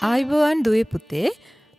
ආයිබෝවන් දුවේ පුතේ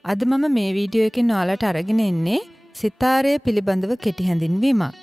අද මම මේ වීඩියෝ එකෙන් ඔයාලට අරගෙන එන්නේ සිතාරය පිළිබඳව කෙටි හැඳින්වීමක්.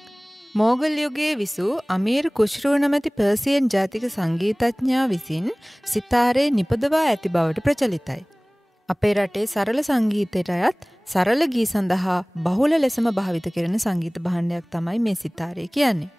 මෝගල් යුගයේ විසූ අමීර් කුෂ්රූ නමැති පර්සියන් ජාතික සංගීතඥයා විසින් සිතාරේ නිපදවා ඇති බවට ප්‍රචලිතයි. අපේ රටේ සරල සංගීතයට අයත් සරල ගී සඳහා බහුල ලෙසම භාවිත කරන සංගීත භාණ්ඩයක් තමයි මේ සිතාරය කියන්නේ.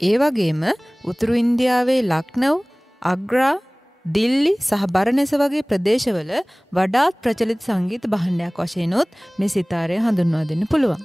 ඒ වගේම උතුරු ඉන්දියාවේ ලක්නව් අග්‍රා දිල්ලි සහ බරණැස වගේ ප්‍රදේශවල වඩාත් ප්‍රචලිත සංගීත භාණ්ඩයක් වශයෙන්ොත් මේ සිතාරය හඳුන්වා දෙන්න පුළුවන්.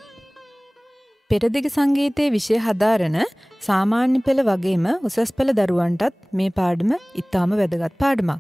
පෙරදිග සංගීතයේ විෂය හදාරන සාමාන්‍ය පෙළ වගේම උසස් පෙළ දරුවන්ටත් මේ පාඩම ඉතාම වැදගත් පාඩමක්.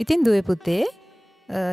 ඉතින් දුවේ පුතේ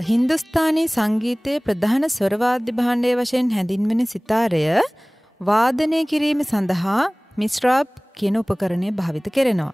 හින්දුස්ථානී සංගීතයේ ප්‍රධාන ස්වරවාද්‍ය භාණ්ඩය වශයෙන් හැඳින්වෙන සිතාරය වාදනය කිරීම සඳහා මිස්රාබ් කියන උපකරණය භාවිත කෙරෙනවා.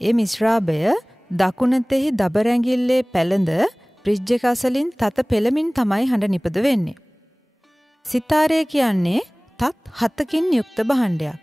ඒ මිශ්‍රාභය දකුණතෙහි දබරැඟිල්ලේ පැළඳ බ්‍රිජ් එක අසලින් තත පෙළමින් තමයි හඬ නිපද වෙන්නේ. සිතාරය කියන්නේ තත් හතකින් යුක්ත භාණ්ඩයක්.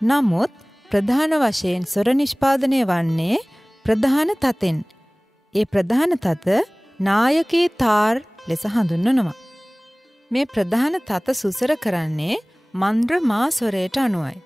නමුත් ප්‍රධාන වශයෙන් ස්වර නිෂ්පාදනය වන්නේ ප්‍රධාන තතෙන්. ඒ ප්‍රධාන තත නායකී තාර් ලෙස හඳුන්වනවා. මේ ප්‍රධාන තත සුසර කරන්නේ මන්ද්‍ර මා ස්වරයට අනුවයි.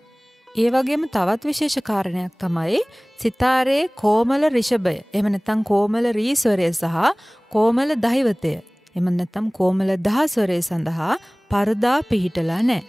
ඒ වගේම තවත් විශේෂ කාරණයක් තමයි සිතාරයේ කෝමල රිෂභය එහෙම නැත්නම් කෝමල රීස්වරය සහ කෝමල දෛවතය එහෙම නැත්නම් කෝමල දහස්වරය සඳහා පරදා පිහිටලා නැහැ.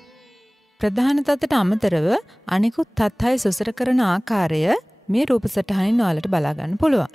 ප්‍රධාන තතට අමතරව අනිකුත් තත්හය සුසර කරන ආකාරය මේ රූප සටහනින් ඔයාලට බලා ගන්න පුළුවන්.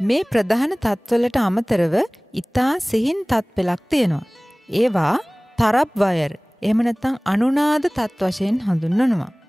මේ ප්‍රධාන තත්වලට අමතරව ඊතා සිහින් තත් පෙළක් තියෙනවා. ඒවා තරබ් වයර් එහෙම නැත්නම් අනුනාද තත් වශයෙන් හඳුන්වනවා.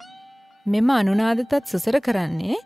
මෙම අනුනාදතත් සුසර කරන්නේ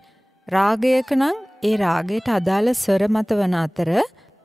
රාගයක නම් ඒ රාගයට අදාළ ස්වර මත වන අතර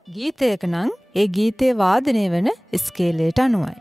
ගීතයක නම් ඒ ගීතයේ වාදනය වන ස්කේලයට අනුවයි.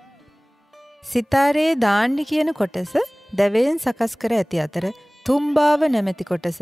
සිතාරයේ දාණ්ඩි කියන කොටස දැවයෙන් සකස් කර ඇති අතර තුම්බාව නැමැති කොටස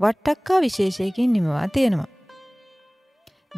වට්ටක්කා විශේෂයකින් නිමවා තියෙනවා.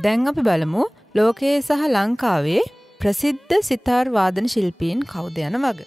දැන් අපි බලමු ලෝකයේ සහ ලංකාවේ ප්‍රසිද්ධ සිතාර් වාදන ශිල්පීන් කවුද යන වග.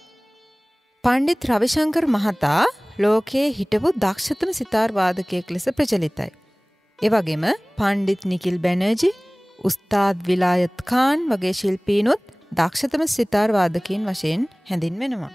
පණ්ඩිත් රවිශංකර් මහතා ලෝකයේ හිටපු දක්ෂතම සිතාර් වාදකයෙක් ලෙස ප්‍රචලිතයි. එවගේම පණ්ඩිත් නිකිල් බැනර්ජි, උස්තාද් විලායත් ખાන් වගේ ශිල්පීනුත් දක්ෂතම සිතාර් වාදකයින් වශයෙන් හැඳින්වෙනවා.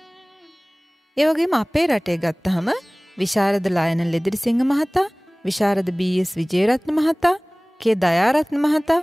ඒ වගේම අපේ රටේ ගත්තහම විශාරද ලයන ලෙදිරිසිංහ මහතා, විශාරද බී.එස්. විජේරත්න මහතා, කේ දයාරත්න මහතා,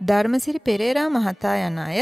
ධර්මසිරි පෙරේරා මහතා යන අය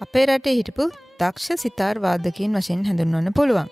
අපේ රටේ හිටපු දක්ෂ සිතාර් වාදකයින් වශයෙන් හැඳින්වන්න පුළුවන්.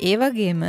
ඒ වගේම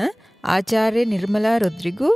ආචාර්ය නිර්මලා රොද්රිගු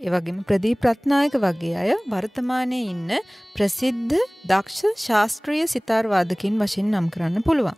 එවගේම ප්‍රදීප් රත්නායක වගේ අය වර්තමානයේ ඉන්න ප්‍රසිද්ධ දක්ෂ ශාස්ත්‍රීය සිතාර් වාදකින් වශයෙන් නම් කරන්න පුළුවන්.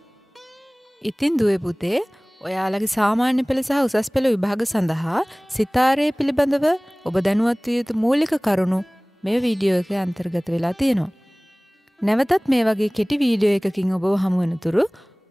ඉතින් දුවේ පුතේ ඔයාලගේ සාමාන්‍ය පෙළ සහ උසස් පෙළ විභාග සඳහා සිතාරය පිළිබඳව ඔබ දැනුවත් විය යුතු මූලික කරුණු මේ වීඩියෝ එකේ අන්තර්ගත වෙලා තියෙනවා. නැවතත් මේ වගේ කෙටි වීඩියෝ එකකින් ඔබව හමු වෙනතුරු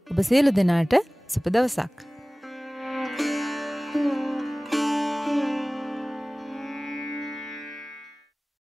ඔබ සියලු දෙනාට සුබ දවසක්.